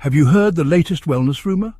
Have you heard the latest wellness rumour?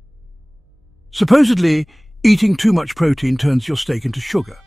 Supposedly, eating too much protein turns your steak into sugar,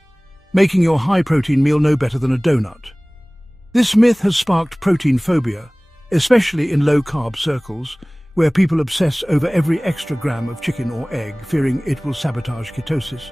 making your high-protein meal no better than a donut. This myth has sparked protein phobia, especially in low-carb circles, where people obsess over every extra gram of chicken or egg, fearing it will sabotage ketosis.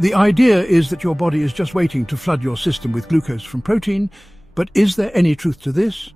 The idea is that your body is just waiting to flood your system with glucose from protein, but is there any truth to this?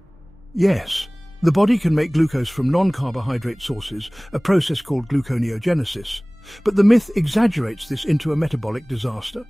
Yes. The body can make glucose from non-carbohydrate sources, a process called gluconeogenesis. But the myth exaggerates this into a metabolic disaster.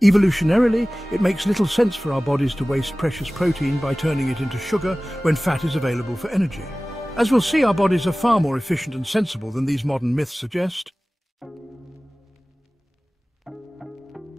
Evolutionarily, it makes little sense for our bodies to waste precious protein by turning it into sugar when fat is available for energy. As we'll see, our bodies are far more efficient and sensible than these modern myths suggest.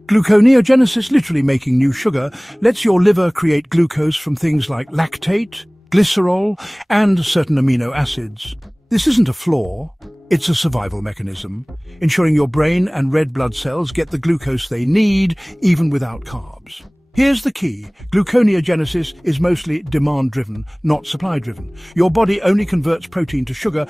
Gluconeogenesis, literally making new sugar, lets your liver create glucose from things like lactate, glycerol, and certain amino acids. This isn't a flaw, it's a survival mechanism, ensuring your brain and red blood cells get the glucose they need, even without carbs. Here's the key. Gluconeogenesis is mostly demand-driven, not supply-driven. Your body only converts protein to sugar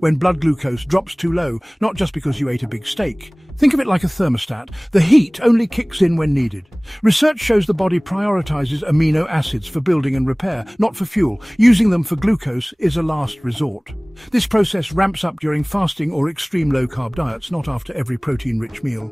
when blood glucose drops too low, not just because you ate a big steak. Think of it like a thermostat. The heat only kicks in when needed. Research shows the body prioritizes amino acids for building and repair, not for fuel. Using them for glucose is a last resort. This process ramps up during fasting or extreme low-carb diets, not after every protein-rich meal.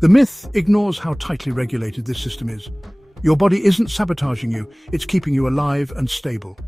The myth ignores how tightly regulated this system is. Your body isn't sabotaging you, it's keeping you alive and stable.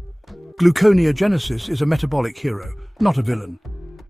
Gluconeogenesis is a metabolic hero, not a villain.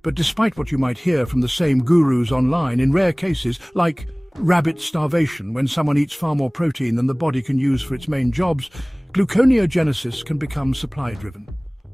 But despite what you might hear from the same gurus online, in rare cases, like rabbit starvation, when someone eats far more protein than the body can use for its main jobs, gluconeogenesis can become supply-driven.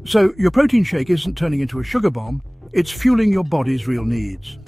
So your protein shake isn't turning into a sugar bomb, it's fueling your body's real needs.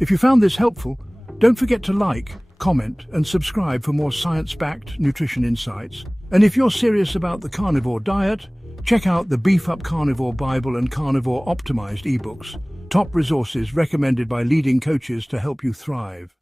If you found this helpful, don't forget to like, comment and subscribe for more science-backed nutrition insights. And if you're serious about the carnivore diet, check out the Beef Up Carnivore Bible and Carnivore Optimized ebooks, top resources recommended by leading coaches to help you thrive.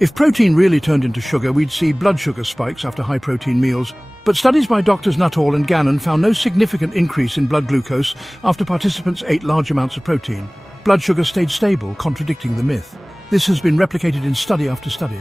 If protein really turned into sugar, we'd see blood sugar spikes after high-protein meals, but studies by Drs. Nuttall and Gannon found no significant increase in blood glucose after participants ate large amounts of protein. Blood sugar stayed stable, contradicting the myth. This has been replicated in study after study.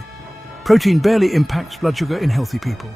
Protein barely impacts blood sugar in healthy people.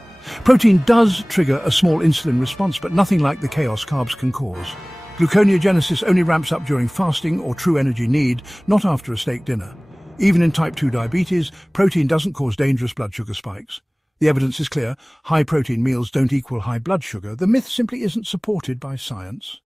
Protein does trigger a small insulin response, but nothing like the chaos carbs can cause. Gluconeogenesis only ramps up during fasting or true energy need, not after a steak dinner. Even in type 2 diabetes, protein doesn't cause dangerous blood sugar spikes. The evidence is clear. High protein meals don't equal high blood sugar. The myth simply isn't supported by science.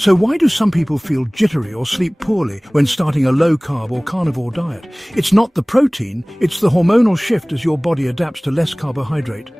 So why do some people feel jittery or sleep poorly when starting a low-carb or carnivore diet? It's not the protein, it's the hormonal shift as your body adapts to less carbohydrate.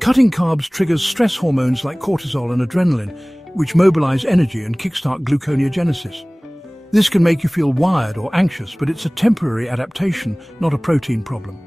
Cutting carbs triggers stress hormones like cortisol and adrenaline, which mobilize energy and kickstart gluconeogenesis. This can make you feel wired or anxious, but it's a temporary adaptation, not a protein problem.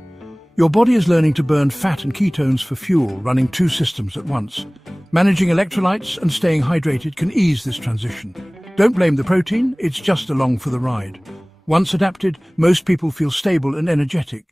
Your body is learning to burn fat and ketones for fuel, running two systems at once. Managing electrolytes and staying hydrated can ease this transition. Don't blame the protein, it's just along for the ride. Once adapted, most people feel stable and energetic.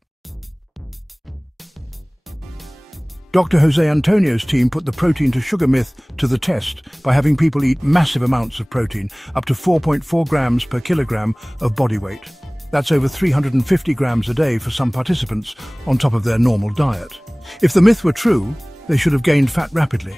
Dr. Jose Antonio's team put the protein to sugar myth to the test by having people eat massive amounts of protein, up to 4.4 grams per kilogram of body weight. That's over 350 grams a day for some participants on top of their normal diet. If the myth were true, they should have gained fat rapidly.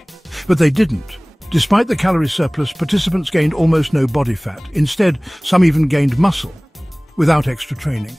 But they didn't. Despite the calorie surplus, participants gained almost no body fat. Instead, some even gained muscle, without extra training.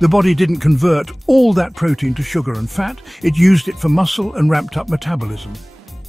The body didn't convert all that protein to sugar and fat, it used it for muscle and ramped up metabolism.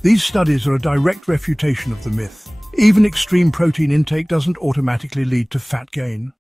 These studies are a direct refutation of the myth. Even extreme protein intake doesn't automatically lead to fat gain.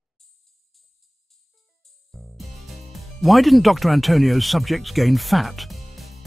Why didn't Dr. Antonio's subjects gain fat?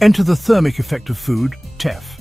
Enter the thermic effect of food, TEF.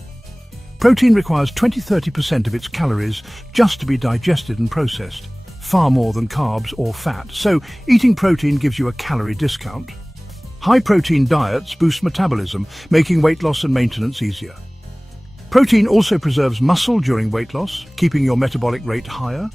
Protein requires 20-30% of its calories just to be digested and processed, far more than carbs or fat, so eating protein gives you a calorie discount. High-protein diets boost metabolism, making weight loss and maintenance easier. Protein also preserves muscle during weight loss, keeping your metabolic rate higher.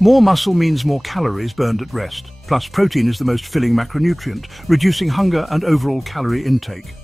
More muscle means more calories burned at rest, plus protein is the most filling macronutrient, reducing hunger and overall calorie intake.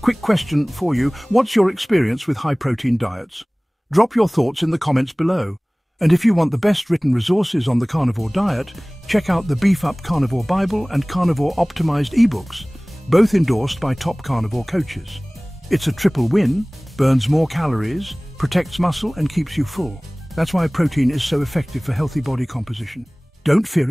Quick question for you. What's your experience with high-protein diets? Drop your thoughts in the comments below. And if you want the best written resources on the carnivore diet, check out the Beef Up Carnivore Bible and Carnivore Optimized ebooks, both endorsed by top carnivore coaches. It's a triple win, burns more calories, protects muscle and keeps you full. That's why protein is so effective for healthy body composition. Don't fear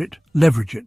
it, leverage it.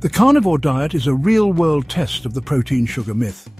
The carnivore diet is a real-world test of the protein-sugar myth.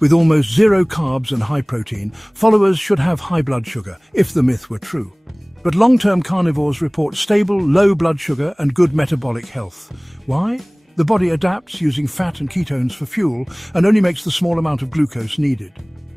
With almost zero carbs and high protein, followers should have high blood sugar, if the myth were true. But long-term carnivores report stable, low blood sugar and good metabolic health. Why? The body adapts using fat and ketones for fuel and only makes the small amount of glucose needed.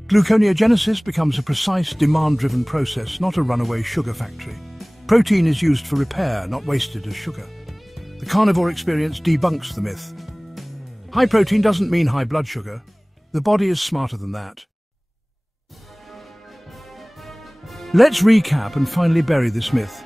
Gluconeogenesis becomes a precise, demand-driven process, not a runaway sugar factory. Protein is used for repair, not wasted as sugar. The carnivore experience debunks the myth. High protein doesn't mean high blood sugar. The body is smarter than that. Let's recap and finally bury this myth.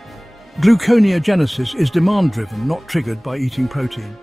Gluconeogenesis is demand-driven, not triggered by eating protein.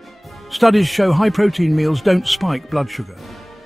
Studies show high-protein meals don't spike blood sugar.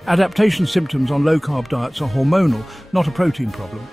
Adaptation symptoms on low-carb diets are hormonal, not a protein problem.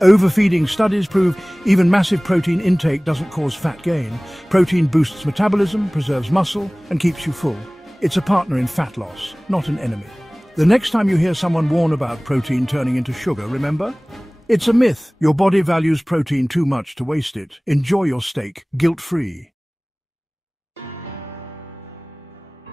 Overfeeding studies prove even massive protein intake doesn't cause fat gain. Protein boosts metabolism, preserves muscle, and keeps you full. It's a partner in fat loss, not an enemy. The next time you hear someone warn about protein turning into sugar, remember? It's a myth. Your body values protein too much to waste it. Enjoy your steak, guilt-free.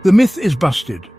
The myth is busted.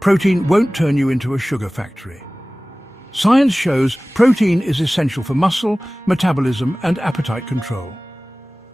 Protein won't turn you into a sugar factory. Science shows protein is essential for muscle, metabolism and appetite control.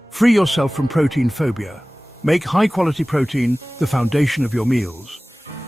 Free yourself from protein phobia. Make high-quality protein the foundation of your meals.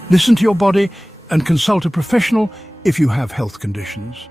Listen to your body and consult a professional if you have health conditions.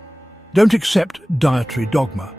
Don't accept dietary dogma.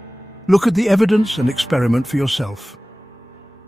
Look at the evidence and experiment for yourself.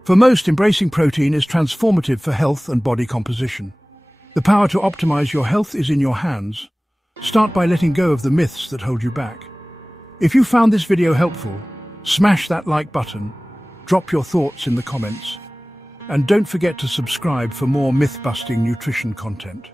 For most, embracing protein is transformative for health and body composition. The power to optimize your health is in your hands. Start by letting go of the myths that hold you back. If you found this video helpful, smash that like button, drop your thoughts in the comments, and don't forget to subscribe for more myth-busting nutrition content.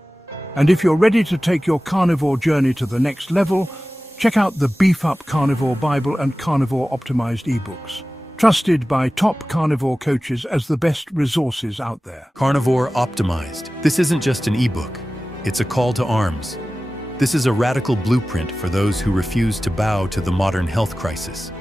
And if you're ready to take your carnivore journey to the next level, check out the Beef Up Carnivore Bible and Carnivore Optimized ebooks, trusted by top carnivore coaches as the best resources out there. Carnivore Optimized. This isn't just an ebook, it's a call to arms. This is a radical blueprint for those who refuse to bow to the modern health crisis.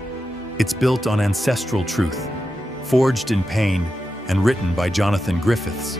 It's built on ancestral truth, forged in pain, and written by Jonathan Griffiths,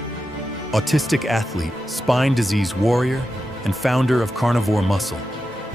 autistic athlete, spine disease warrior, and founder of Carnivore Muscle.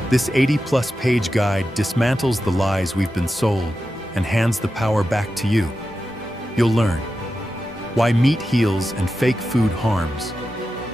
This 80-plus page guide dismantles the lies we've been sold and hands the power back to you. You'll learn why meat heals and fake food harms,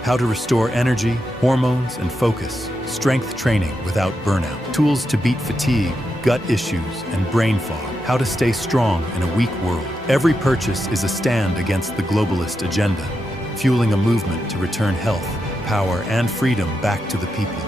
how to restore energy, hormones, and focus, strength training without burnout, tools to beat fatigue, gut issues, and brain fog, how to stay strong in a weak world. Every purchase is a stand against the globalist agenda fueling a movement to return health, power, and freedom back to the people.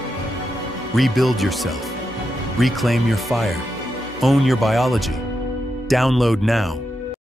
Rebuild yourself. Reclaim your fire. Own your biology. Download now